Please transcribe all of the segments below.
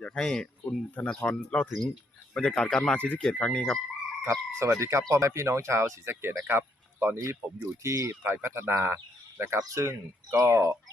อยากให้คุณธนาธรเล่าถึงบรรยากาศการมาศรีสะเกดครั้งนี้ครับ ครับสวัสดีครับพ่อแม่พี่น้องชาวศรีสะเกดนะครับ ตอนนี้ผมอยู่ที่ไพรพัฒนานะครับ ซึ่งก็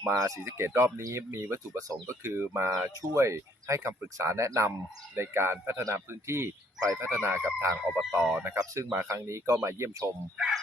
มาศรีสะเกดรอบนี้มีวัตถุประสงค์ก็คือมาช่วยให้คำปรึกษาแนะนำในการพัฒนาพื้นที่ไพรพัฒนากับทางอบตนะครับ ซึ่งมาครั้งนี้ก็มาเยี่ยมชม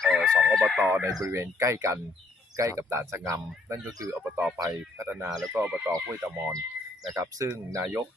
ออสองอบตในบริเวณใกล้กันใกล้กับด่านสะงำนั่นก็คืออบตไพพัฒนาแล้วก็อบตห้วยตะมอนนะครับ ซึ่งนายก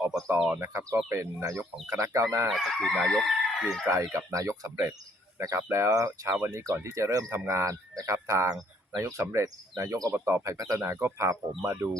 อบตนะครับ ก็เป็นนายกของคณะก้าวหน้า ก็คือนายกเกรียงไกรกับนายกสำเร็จนะครับ แล้วเช้าวันนี้ก่อนที่จะเริ่มทำงานนะครับ ทางนายกสำเร็จ นายกอบตไผ่พัฒนาก็พาผมมาดู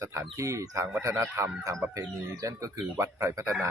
สถานที่ทางวัฒนธรรมทางประเพณีนั่นก็คือวัดไผ่พัฒนา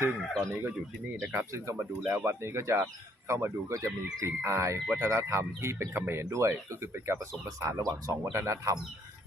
ซึ่งตอนนี้ก็อยู่ที่นี่นะครับ ซึ่งเข้ามาดูแล้ววัดนี้ก็จะเข้ามาดูก็จะมีกลิ่นอาย วัฒนธรรมที่เป็นเขมรด้วย ก็คือเป็นการผสมผสานระหว่างสองวัฒนธรรม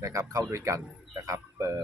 นะครับเข้าด้วยกันนะครับ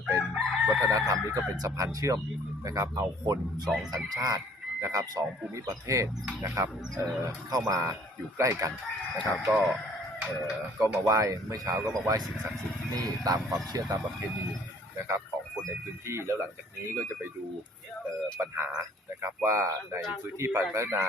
เป็นวัฒนธรรมนี้ก็เป็นสะพานเชื่อมนะครับเอาคนสองสัญชาตินะครับสองภูมิประเทศนะครับเเข้ามาอยู่ใกล้กันนะครับก็ก็มาไหว้เมื่อเช้าก็มาไหว้สิ่งศักดิ์สิทธิ์ที่นี่ตามความเชื่อตามประเพณีนะครับของคนในพื้นที่แล้วหลังจากนี้ก็จะไปดูปัญหานะครับว่าในพื้นที่พัฒนา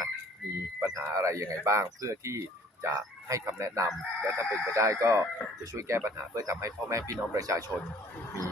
มีปัญหาอะไรยังไงบ้าง เพื่อที่ จะให้คำแนะนำและถ้าเป็นไปได้ก็จะช่วยแก้ปัญหาเพื่อทำให้พ่อแม่พี่น้องประชาชน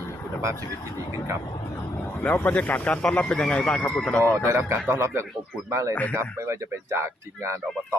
มีคุณภาพชีวิตที่ดีขึ้นครับ แล้วบรรยากาศการต้อนรับเป็นยังไงบ้างครับคุณธนาก็ธรได้รับการต้อนรับอย่างอบอุ่นมากเลยนะครับ ไม่ว่าจะเป็นจากทีมงานอบต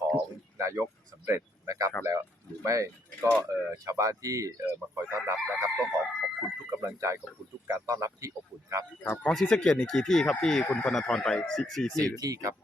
ของนายกสำเร็จนะครับแล้วหรือไม่ก็เอ่อชาวบ้านที่เอ่อมาคอยต้อนรับนะครับก็ขอขอบคุณทุกกำลังใจขอบคุณทุกการต้อนรับที่อบอุ่นครับครับของศรีสะเกดนี่กี่ที่ครับที่คุณธนาธรไปสี่สี่ที่สี่ที่ครับ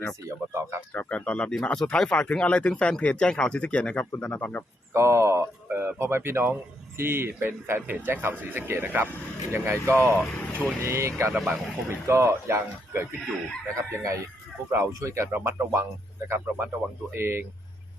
มีสี่อบตครับครับการต้อนรับดีมากอะสุดท้ายฝากถึงอะไรถึงแฟนเพจแจ้งข่าวศรีสะเกดนะครับคุณธนาธรครับ ก็เอ่อพ่อแม่พี่น้องที่เป็นแฟนเพจแจ้งข่าวศรีสะเกดนะครับ ยังไงก็ช่วงนี้การระบาดของโควิดก็ยังเกิดขึ้นอยู่นะครับ ยังไงพวกเราช่วยกันระมัดระวังนะครับ ระมัดระวังตัวเอง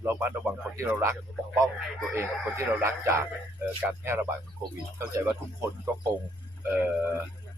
ระมัดระวังคนที่เรารักปกป้องตัวเองกับคนที่เรารักจากเอ่อการแพร่ระบาดของโควิด เข้าใจว่าทุกคนก็คง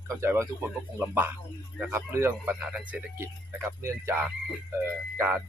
เอ่อเข้าใจว่าทุกคนก็คงลำบากนะครับเรื่องปัญหาทางเศรษฐกิจนะครับเนื่องจากเอ่อการ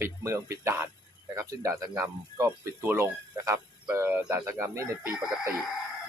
ปิดเมืองปิดด่านนะครับ ซึ่งด่านสะงำก็ปิดตัวลงนะครับเอ่อด่านสะงำนี่ในปีปกติ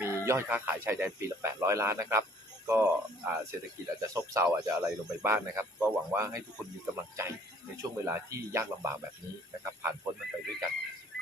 มียอดค้าขายชายแดนปีละ 800 ล้านนะครับก็อ่าเศรษฐกิจอาจจะซบเซาอาจจะอะไรลงไปบ้างนะครับ ก็หวังว่าให้ทุกคนมีกำลังใจในช่วงเวลาที่ยากลำบากแบบนี้นะครับ ผ่านพ้นมันไปด้วยกัน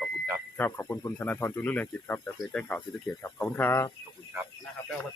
ขอบคุณครับ ครับ ขอบคุณคุณธนาธรจุลเรืองกิจครับจากเพจแจ้งข่าวศรีสะเกดครับ ขอบคุณครับ ขอบคุณครับ